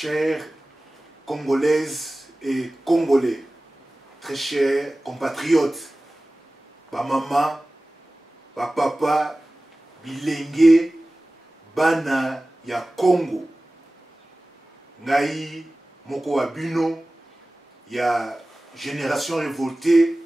Chers Congolaises et Congolais, très chers compatriotes, ba mama, ba papa, bilenge, bana ya Congo, ngai moko wa bino ya generation revolte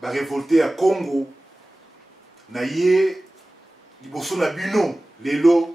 ba revolte ya Congo na ye liboso na bino lelo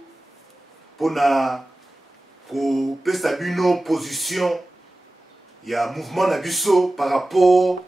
mpo na kopesa bino position ya mouvement na biso par rapport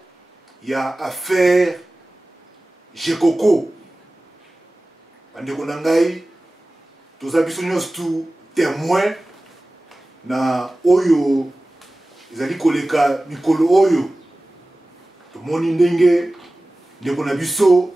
ya affaire jekoko bandeko na ngai toza biso nyonso tu temoin na oyo ezali koleka mikolo oyo tomoni ndenge ndeko na biso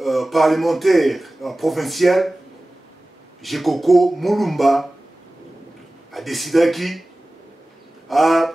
euh, parlementaire euh, provincial jekoko mulumba adesidaki a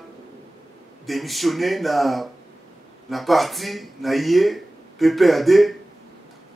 démissionner na, na parti na ye PPAD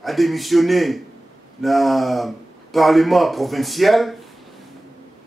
a démissionné na parlement provincial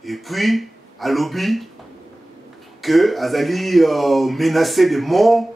et puis alobi que azali euh, menacé de mort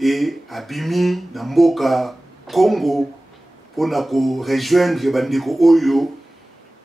et abimi na mboka Congo pour na ko rejoindre bandeko oyo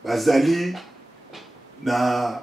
bazali na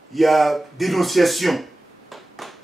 ya denonciation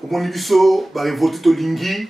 omoni biso ba revolte tolingi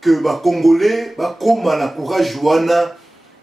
que ba congolais bakoma na courage wana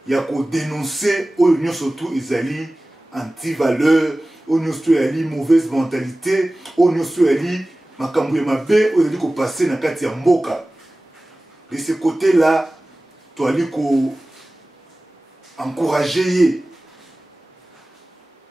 ya kodenonse oyo nyonso tu ezali antivaleur oyo nyonso tu ezali mauvaise mentalité oyo nyonso tu ezali makambo ya mabe oyo ezali kopase na kati ya mboka de ce côté là toali ko encourage ye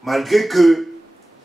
Malgre que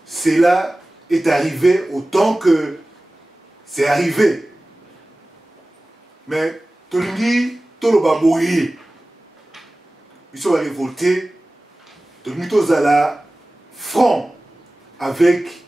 cela est arrive autant que c'est arrive mais tolingi toloba boye biso barevolte tolingi tozala franc avec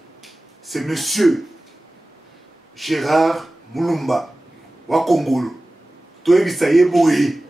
ce monsieur gérard mulumba wa kongolo toyebisa ye boye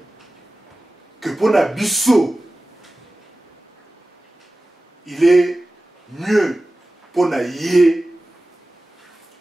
que mpo na biso il est mieux mpo na ye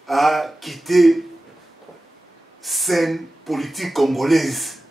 a quitter scène politique congolaise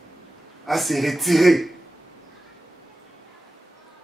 à se retirer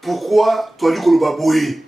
pourquoi toali koloba boye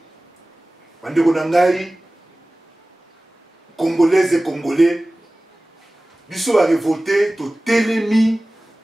bandeko na ngai Congolaise et Congolais, biso ba revolte totelemi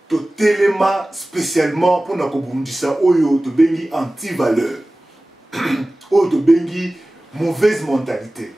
totelema spécialement mpo na kobundisa oyo tobengi anti-valeur oyo tobengi mauvaise mentalité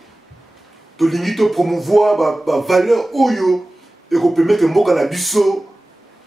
tolingi topromouvoir bavaleur ba oyo ekopermettre mboka na biso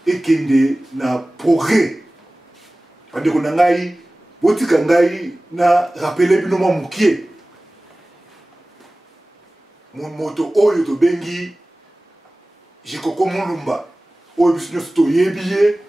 ekende na progrès bandeko na ngai botika ngai na rapele bino mwa mokie moto oyo tobengi jikoko mulumba oyo biso nyonso toyebi ye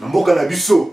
na mboka na biso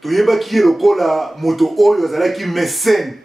toyebaki ye lokola moto oyo azalaki mesene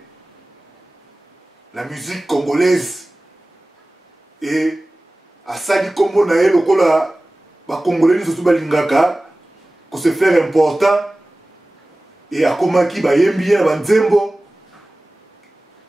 na musique congolaise et asali kombo na ye lokola ba congolais nyonso tu balingaka ko se faire important et akomaki bayembi ye na banzembo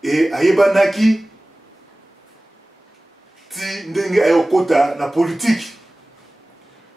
et ayebanaki ti ndenge aye kokota na politiki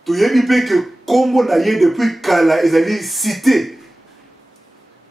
toyebi mpe ke nkombo na ye depuis kala ezali cite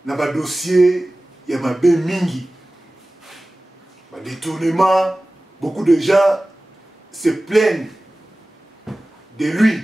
na ba dossiers ya mabe mingi ba détournement beaucoup de gens se plaignent de lui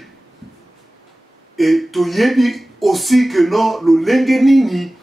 et toyebi aussi que non lolenge nini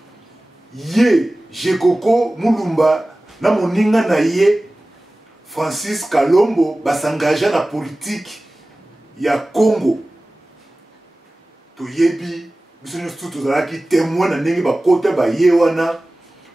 ye jekoko mulumba na moninga na ye francis kalombo basangagea na politike ya congo toyebi biso nyonso tu tozalaki temoin na ndenge bakota baye wana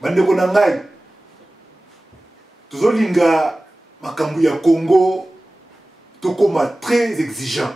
bandeko na ngai tozolinga makambo ya congo tokoma très exigeant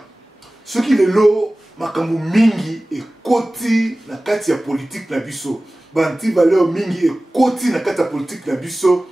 soki lelo makambo mingi ekoti na kati ya politike na biso baantivaleur mingi ekoti na kati ya politike na biso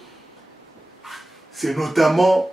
c'est notamment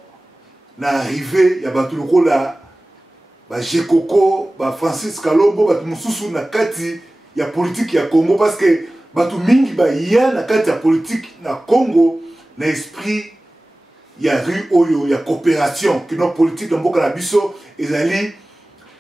na arrivée ya bato lokola ba Jekoko, ba Francis Kalombo, bato mosusu na kati ya politiki ya Congo parce que bato mingi baya na kati ya politiki na Congo na esprit ya rue oyo ya coopération kino politiki ya mboka na biso ezali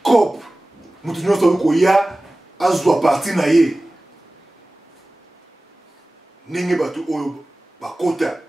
coop moto nyonso akoki koya azwa parti na ye ndenge bato oyo bakota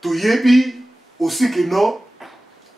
toyebi aussi que non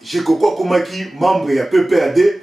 jekoko akomaki membre ya pprd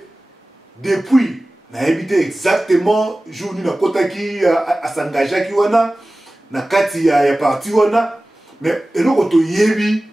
depuis nayebi te exactement jour nini akotaki asangageaki wana na kati ya, ya parti wana me eloko toyebi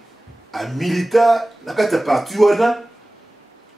amilita na kati ya parti wana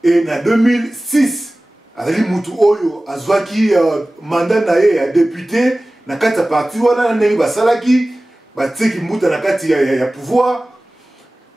e na 2006 azali mutu oyo azwaki uh, mandat na ye ya depute na kati ya parti wana na ndenge basalaki batie kimbuta na kati ya, ya, ya pouvoir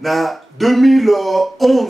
na 2011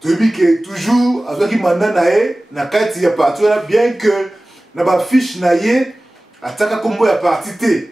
toyebi ke toujours azwaki mandat na ye na kati ya parti wana bien que na bafiche na ye atiaka nkombo ya parti te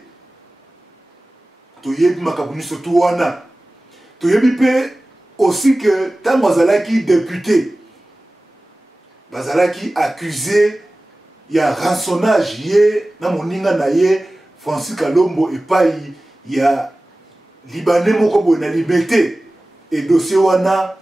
toyebi makambo nyonso tu wana toyebi mpe aussi que ntango azalaki député bazalaki accuse ya rançonnage ye na moninga na ye francis kalombo epai ya libanais moko boye na libete e dossier wana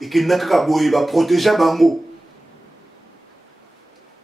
ekenda kaka boye baprotégea bango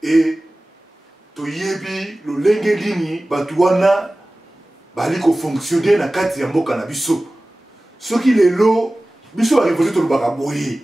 e toyebi lolenge nini bato wana bali kofonctionne na kati ya mboka na biso soki lelo biso barevolte tolobaka boye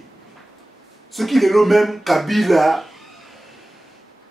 soki lelo meme kabila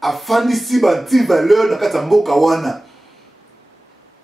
afandisi banti valeur na kati ya mboka wana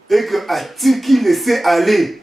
et que atiki laisser aller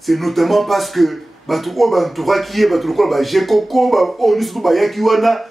c'est notamment parce que bato oyo bantouraki ye bato lokola bajekoko oyo nyonso mpe bayaki wana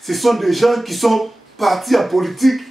ce sont des gens qui sont partis en politique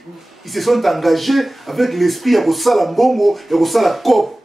ils se sont engagés avec l'esprit ya kosala mbongo ya kosala cope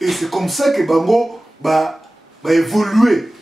et c'est comme ça que bango baévolue ba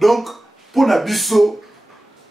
Donc, pour na biso,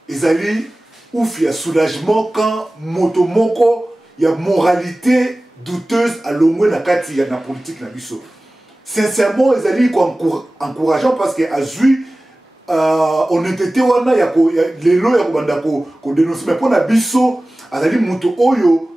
ezali ouf ya soulagement quand moto moko ya moralité douteuse alongwe na kati ya na politique na biso. Sincèrement, ezali encourageant parce que azui euh, honnêteté wana ya ko ya, lelo ya kobanda ko, ko dénoncer mais pona biso azali moto oyo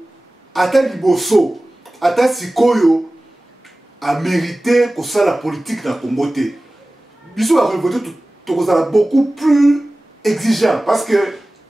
ata liboso ata sikoyo a merite kosala politique na congo te biso barevolte tokozala beaucoup plus exigeant parce que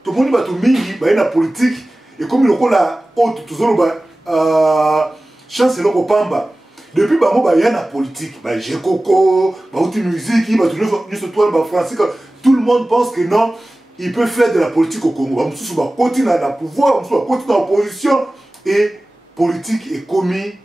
tomoni bato mingi baye na politique ekomi lokola oyo tozoloba euh, chance eloko pamba depuis bango baya na politique bajekoko bauti musiki bato nyonso twana bafrancis tout le monde pense que non il peut faire de la politique au congo bamosusu bakoti na pouvoir bamosusu bakoti na opposition et Politique ekomi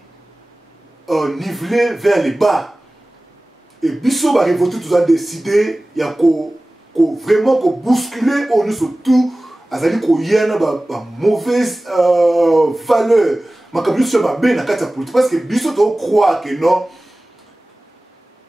uh, nivele vers le bas et biso ba révolté toza décidé ya ko, ko vraiment ko bousculer oyo nyonso tout azali koya na ba, ba mauvaise uh, valeur makambo nyonso ya mabe na kati ya politique parce que biso toko croire que non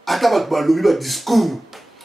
ata bato balobi badiscours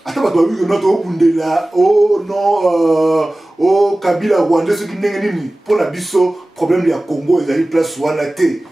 ata bato balobi keno toobundela o oh, no o euh, oh, kabila rwandais soki ndenge nini mpo na biso problème ya congo ezali place wana te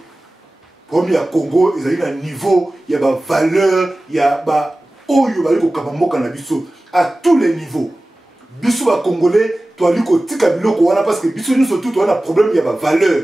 problème ya congo ezali na niveau ya bavaleur ya baoyo bali kokamba mboka na biso à tous les niveaux biso bacongolais toali kotika biloko wana parce que biso nyonso tu toza na problème ya bavaleur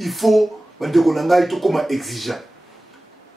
il faut bandeko na ngai tokóma exigeant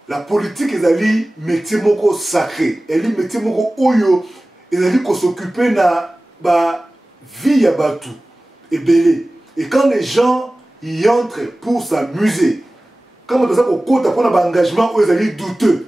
La politique ezali métier moko sacré, ezali métier moko oyo ezali ko s'occuper na ba vie ya batu ebele et quand les gens y entrent pour s'amuser kama baza kokota mpona baengagement oyo ezali douteux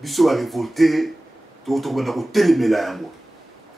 biso barevolte tokobanda kotelemela yango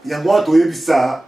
yango wana toyebisa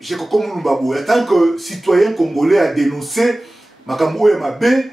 Je koko mulumba boye en tant que citoyen congolais a denoncer makambo oyo ya mabe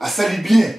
asali bien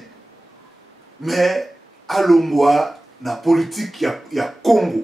mais alongwa na politique ya, ya Congo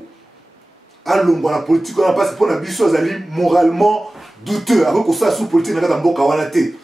alongwa na politique wana mpasi mpo na biso azali moralement douteux akoki kosala sous politique na kati ya mboka wana te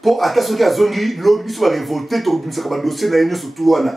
mpo ata soki azongi lobi biso barevolte tokobimisaka badossier na ye nyonso tu wana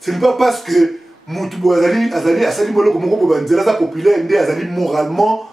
ce n'est pas parce que mutu boye azali azali asali boloko moko boye banzela aza populaire nde azali moralement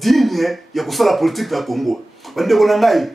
digne ya kosala politike na congo bandeko na ngai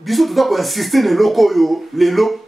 biso toza koinsiste na eloko oyo lelo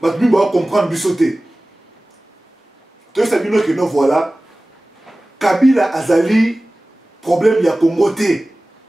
bato mingi bakomprendre biso te toyesa bino keno voilà kabila azali problème ya congo te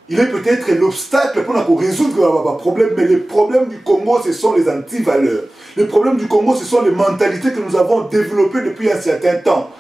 Il est peut-être l'obstacle pour nous résoudre le problème, mais les problèmes du Congo, ce sont les antivaleurs. Les problèmes du Congo, ce sont les mentalités que nous avons développées depuis un certain temps.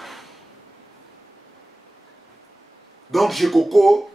Donc, je coco,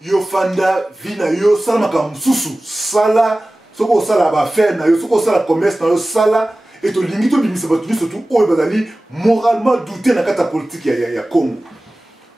yo fanda, vina yo, sala makam susu, sala, soko sala ba faire na yo, soko sala commerce na yo, sala, et to lingi to bimisa ba surtout, oh, bazali moralement douté na kata politique ya, ya, ya Congo.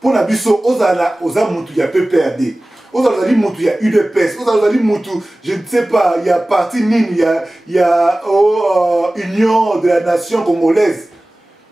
mpo na biso ozala oza mutu ya pprd ozala ozali mutu ya udps ozala ozali mutu je ne sais pas ya parti nini ya, ya oh, uh, union de la nation congolaise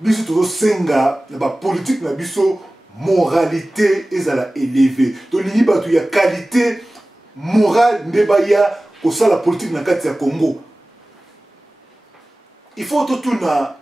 biso tozosenga na bapolitike na biso moralité ezala élevée tolingi bato ya qualité morale nde baya kosala politike na kati ya congo il faut totuna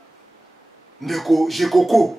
ndeko jekoko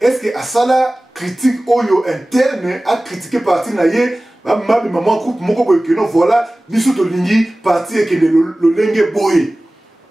est ce que asala critique oyo interne a critique parti na ye bamabima mwa groupe moko boye keno voilà biso tolingi parti ekende lolenge boye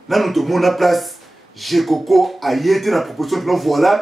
nanu tomona place jekoko aye te na proposition keno voilà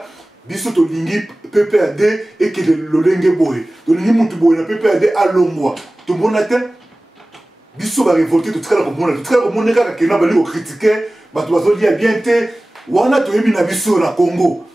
biso tolingi pprd ekende lolenge boye tolingi motu boye na pprd alongwa tomona te biso ba revolte totikala komona totikala komona kaka kena bali kokritike bato bazolia bien te wana toyebi na biso na congo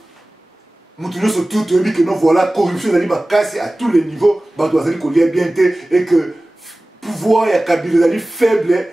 moto nyonso tu toyebi keno voilà corruption ezali makasi à tous les niveaux bato bazali kolia bien te et que pouvoir ya kabila ezali faible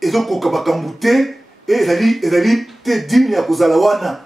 ezokoka makambo te e ezali ezali te digne ya kozala wana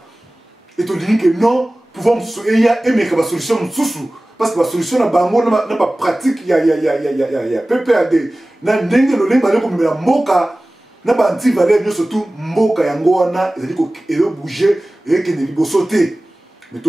et tondimi que non pouvoir mosusu eya emeka basolution mosusu parce que basolution na bango na bapratique ya, ya, ya, ya, ya, ya, ya pprd na ndenge lolenge bazali komemela mboka na baanti valeur nyonso tu mboka yango wana ezali ezo bouge ekende liboso te me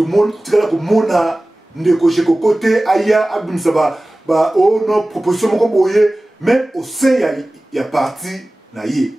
tikala komona ndeko jekoko te aya abimisa ba, ba o oh no proposition moko boye même au sein ya, ya parti na ye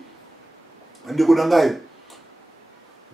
bandeko na ngai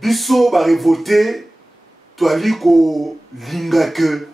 Biso ba revolte toali ko linga que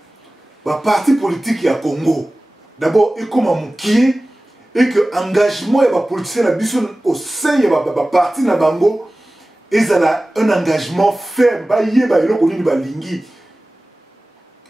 ba parti politique ya Congo d'abord ekoma mukie et que engagement ya ba politiciens na biso au sein ya ba, ba parti na bango ezala un engagement ferme bayeba eloko nini balingi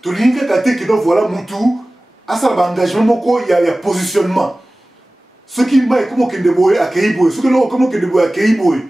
tolingi kaka te kino voilà mutu asala baengagement moko ya, ya positionnement soki mai ekoma okende boye akei boye soki eloko ekoma okende boye akei boye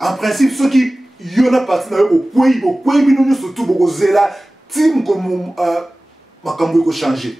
en principe soki yo na parti na yo bokwei bokwei bino nyonso tu bokozela ti mokolo euh, makambo ekochange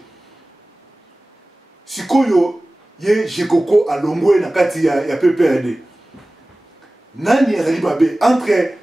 sikoyo ye jekoko alongwe na kati ya, ya pprd nani azali mabe entre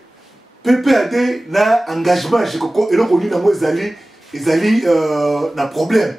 pprd na engagement ya jekoko eloko nini yango ezali ezali euh, na problème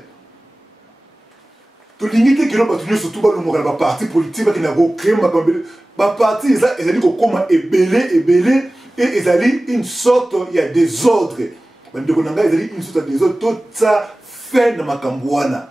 tolingi te kino bato nyonso tu balongoka na baparti politike bakenda kocree makambo ebele baparti ezali kokóma ebele ebele e ezali une sorte ya désordre bandeko na ngai ezali une sorte ya désordre totya fin na makambo wana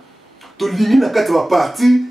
tolingi na kati ya baparti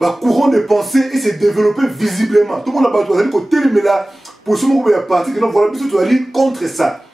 bacourant de pensée e se développe visiblement tomona bato bazali kotelemela position moko ya parti kino voilà biso tozali contre ça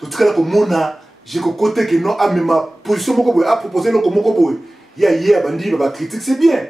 totikala komona je kokote ke non amema position moko boye apropose eloko moko boye ye aye abandi na bacritique c'est bien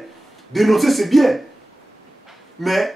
dénoncer c'est bien mais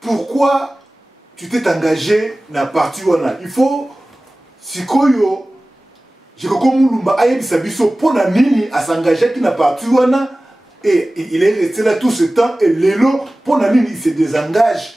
pourquoi tu t'es engagé na parti wana il faut sikoyo jekoko mulumba ayebisa biso mpo na nini asengageaki na parti wana et il est resté là tout ce temps et lelo mpo na nini il se désengage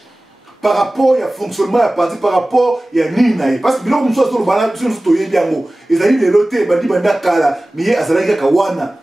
par rapport ya fonctionnement ya parti par rapport ya nini na ye parce que biloko mosusu azoloba wana biso mosusu toyebi yango ezali lelo te ebandi banda kala me ye azalaki kaka wana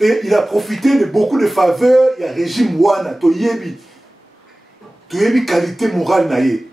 et il a profité de beaucoup de faveur ya régime wana toyebi toyebi qualité morale na ye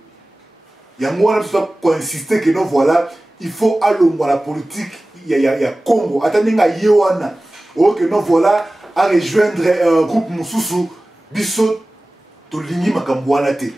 yango wana biso koinsiste que non voilà il faut alongwa na politique ya, ya, ya congo ata ndenge aye wana oyo que non voilà arejoindre euh, groupe mosusu biso tolingi makambo wana te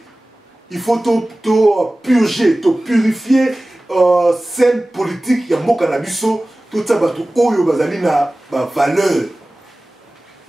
il faut to, to euh, purger to purifier euh, scène politique ya mboka na biso totia bato oyo bazali na bavaleur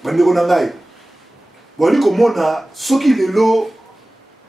bandeko na ngai bozali komona soki lelo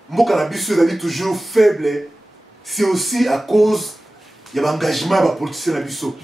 mboka na biso ezali toujours faible c'est aussi à cause ya ba engagement ya ba politiciens na biso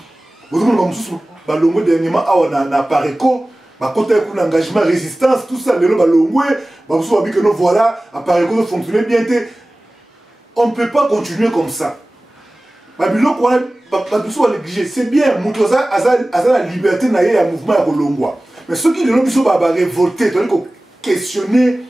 bozomona ba mosusu balongwe dernièrement awa na, na pareco bakotaki kuna engagement résistance tout ça lelo balongwe bamosusu babi que no voilà apareco ezo fonctionner bien te on ne peut pas continuer comme ça babiloko wana bato biso banéglige c'est bien moto aza, aza, aza na liberté na ye ya mouvement ya kolongwa mais soki lelo biso barevolte toyali ko questionner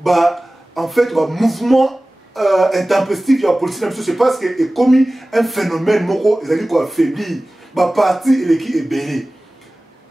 ba, en fait bamouvement euh, intempestive ya politique na biso c'est parce que ekomi un phénomène moko ezali koaffaiblir baparti eleki ebele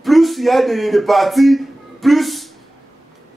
plus ya de, de parti plus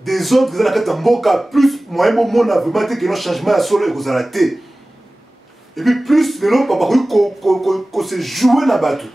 des autres eza na kati ya mboka plus moyen bomona vraiment te keno changement ya solo ekozala te epuis plus lelo bakoki kose joue na bato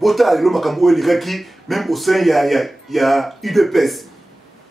botala lelo makambo oyo elekaki meme au sein ya, ya, ya udps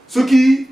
soki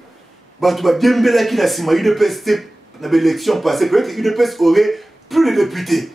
bato badiembelaki na nsima udps te na baélection passé peut-être udps aurait plus de député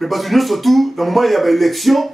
mais bato nyonso tout na moment ya baélection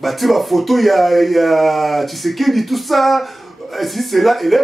batie bafoto ya, ya tshisekedi tout ça euh, si cela ele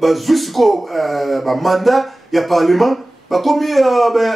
bazwi sikoyo euh, bamanda ya parlement bakomi euh,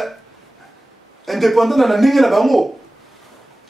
indépendant na ndenge na bango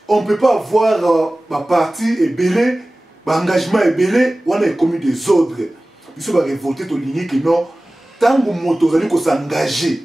on peut pas avoir euh, baparti ebele baengagement ebele wana ekomi desordre biso barevolte tolingi kino ntango moto ozali kosengage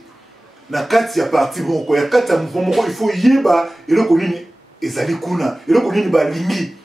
na kati ya parti moko ya kati ya mouvement moko il faut yeba eloko nini ezali kuna eloko nini balingi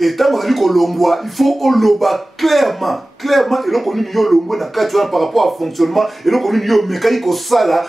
et ntango ozali kolongwa il faut oloba clairement clairement eloko nini yo olongwe na kati wana par rapport à fonctionnement eloko nini yo omekaki kosala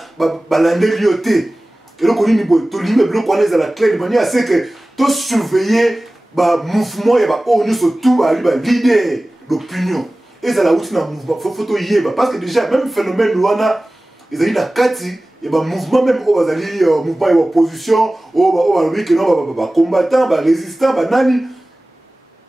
balandeli yo te eloko nini boye tolingi biloko wana ezala clair de manière ase ke tosurveille bamouvement ya baoyo nyonso tout baali balider d'opinion ezala uti na mouvement fofo toyeba parce que déjà même phénomène wana ezali na kati ya bamouvement meme oyo bazali euh, mouvement ya opposition oyo balobi keno bacombattant barésistant banani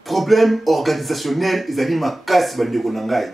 problème organisationnel ezali makasi bandeko na ngai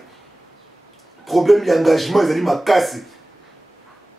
problème ya engagement ezali makasi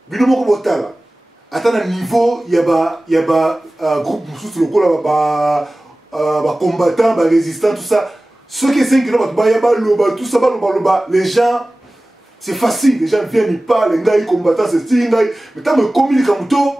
bino moko botala ata na niveau ya ba ya ba uh, groupe mosusu lokola ba ba uh, ba combattant ba résistant tout ça soki esengi kino bato baya baloba tout ça baloba loba les gens c'est facile les gens viennent ils parlent ngai combattant ceci ngai mais ntango ekomi likambo to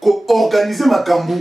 koorganize makambo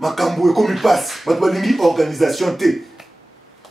makambo ekomi mpasi bato balingi organisation te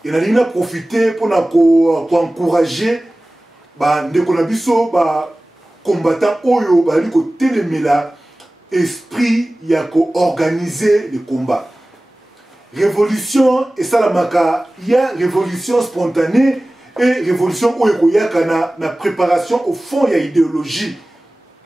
et nalingi na profite mpona koencourage bandeko na biso bacombattant oyo bazali kotelemela esprit ya koorganize le combat révolution esalamaka ya révolution spontanée e révolution oyo ekoyaka na, na préparation au fond ya idéologie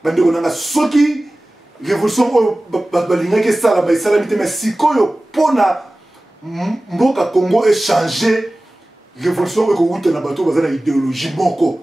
bandeko nanga soki révolution oyo balingaki esalama esalami te mais sikoyo mpo na mboka congo echange révolution oyo ekowuta na bato baza na idéologie moko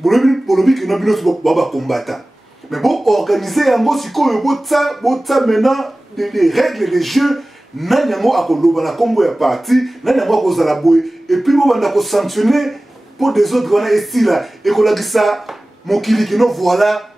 bolobi kino bino nyonso babakombata mais boorganize yango sikoyo botya maintenant des règles de jeu nani yango akoloba na nkombo ya parti nani yango akozala boye epuis bobanda kosanctionne mpo desordre wana esila ekolakisa mokili kino voilà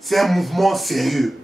c'est un mouvement sérieux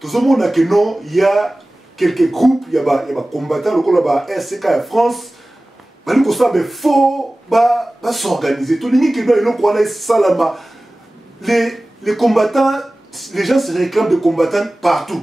tozomona kino ya quelques groupes ya bacombattant lokola ba rck ya france bali kosala befaux basorganize ba tolingi kino eloko wana esalama les, les combattants les gens se réclament de combattants partout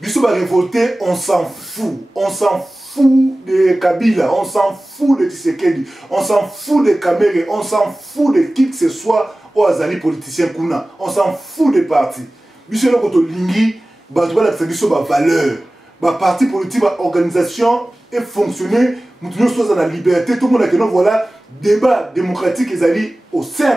Biso ba revolte on s'en fou, on s'en fou de Kabila, on s'en fou de Tshisekedi, on s'en fou de Kamere, on s'en fou de qui que ce soit oyo azali politicien kuna, on s'en fou de parti. Biso eloko tolingi bato balakisa biso ba valeur, ba parti politique, ba organisation e fonctionner moto nyonso aza na liberté tomona keno voilà débat démocratique ezali au sein ya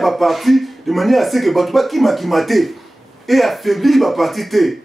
baparti de manière aseke bato bakimakima te e affaiblir baparti te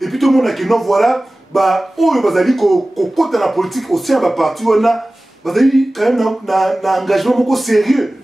Et puis tout le monde a que non voilà ba oyo bazali kokota na politique au sein ya baparti wana bazali quand même na, na, na engagement moko sérieux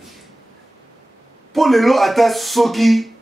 mpo lelo ata soki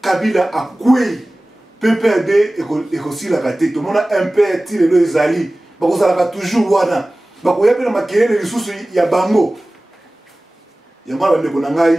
kabila akwei pprd ekosilaka te tomona mpr ti lelo ezali bakozalaka toujours wana bakoya mpe na makelele lisusu ya bango yango na bandeko na ngai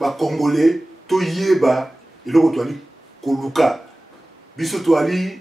bakongole toyeba eloko twali koluka biso toali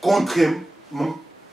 contre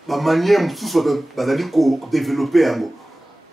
bamaniere mosusu bato bazali kodevelope yango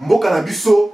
mboka na biso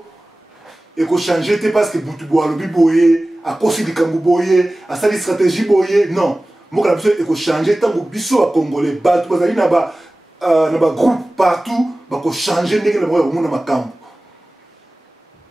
ekochange te parce que butu bo alobi boye akosi likambo boye asali stratégie boye non mboka na biso ekochange ntango biso bakongole bato bazali na ba euh, na bagroupe partout bakochange ndenge na bango ya komona makambo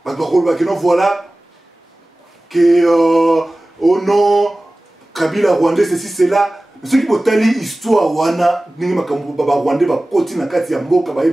bato bakoloba kino voilà que euh, oh non kabila rwandais ceci cela soki botali histoire wana ndenge makambo barwandais bakoti na kati ya mboka baye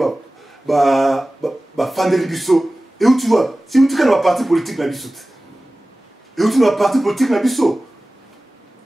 bafandeli biso euti wapi si euti kaka na baparti politike na biso te euti na baparti politike na biso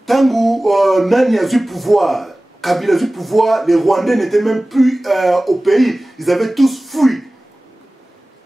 ntango euh, nani azwi pouvoir kabila azwi pouvoir les rwandais n'étaient même plus euh, au pays ils avaient tous fui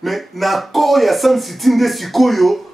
Mais na accord ya Sun City nde sikoyo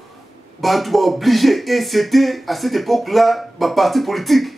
bato ba oblige et c'était à cette époque là ba parti politique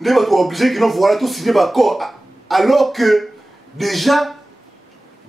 nde bato ba oblige kino voilà to signe baaccord alors que déjà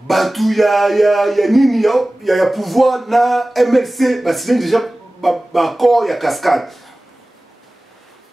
bato ya, ya, ya nini ya, ya, ya pouvoir na mlc basigne déjà baaccord ba ya cascade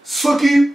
soki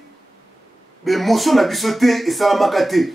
emotion na biso te esalamaka te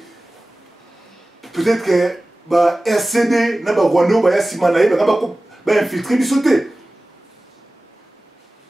peut-être que ba rcd na barwanda oyo baya nsima na ye banga bainfiltre biso te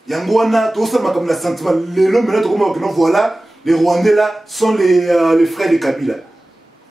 yango wana tokosala makambo na sentiment lelo mena tokoma bakino voilà les rwandais là sont les, euh, les frères de kabila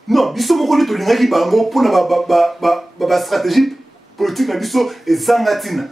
non biso moko nde tolingaki bango mpona bastratégie ba, ba, ba, ba politique na biso ezanga ntina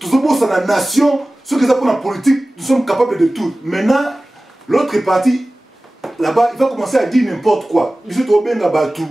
tozobosana nation soki eza mpona politique nous sommes capables de tout maintenant l'autre partie là-bas il va commencer à dire n'importe quoi biso tobenga bato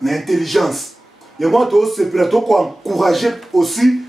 na intelligence yango wana tosepela tokoencourage aussi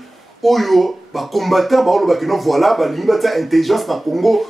oyo bacombattant baolobaki no voilà balingi batia intelligence na congo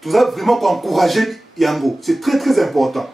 toza vraiment koencourage yango c'est très très important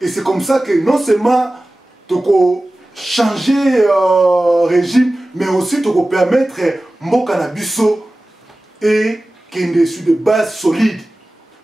Et c'est comme ça que non seulement toko changer euh, régime, mais aussi toko permettre mboka na biso et kende sur des bases solides.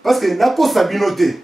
Parce que nako sabinote,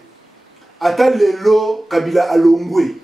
ata lelo kabila alongwe.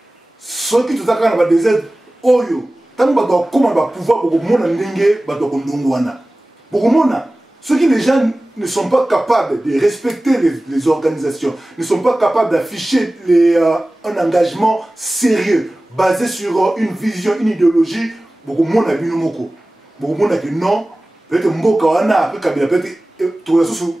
Soki tozaka na ba désert oyo, tango ba bakoma ba pouvoir bokomona ndenge ba bakondongwana. bokomona soki les gens ne sont pas capables de respecter les, les organisations ne sont pas capables d'afficher les, euh, un engagement sérieux basé sur euh, une vision une idéologie bokomona bino moko bokomona ke non peut-être mboka wana après kabila peut-être eh, tokola susu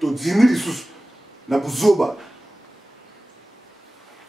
todindi lisusu na buzoba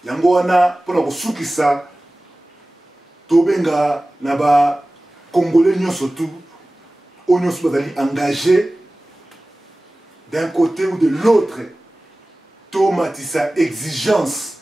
yango wana mpona kosukisa Tobenga na ba Congolais nyonso tout oyo nyonso bazali engage d'un côté ou de l'autre tomatisa exigence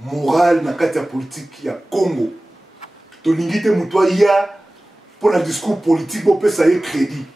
morale na kati ya politiki ya Congo. Tolingi te moto aya mpo na discours politique bopesa ye crédit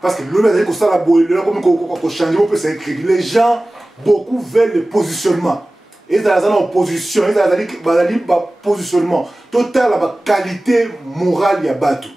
parce que lobi azali kosala boye lelo akomi kochange bopesa ye crédit les gens beaucoup veulent le positionnement ezala aza na opposition ezala bazali bapositionnement totala baqualité morale ya bato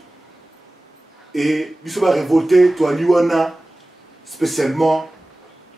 e biso barevolte toali wana spécialement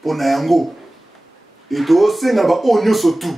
mpo na yango e tosenga baoyo nyonso tout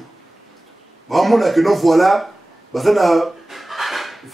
bamona que non voilà baza na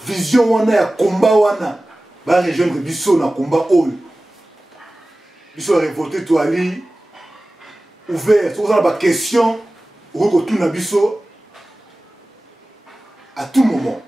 vision wana ya combat wana ba rejoindre biso na combat oyo biso ya révolté toali ouvert soki oza na baquestion okoki kotuna biso à tout moment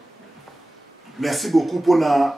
merci beaucoup mpona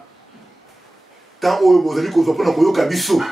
ntango oyo bozali kozwa mpona koyoka biso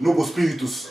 nobo spiritus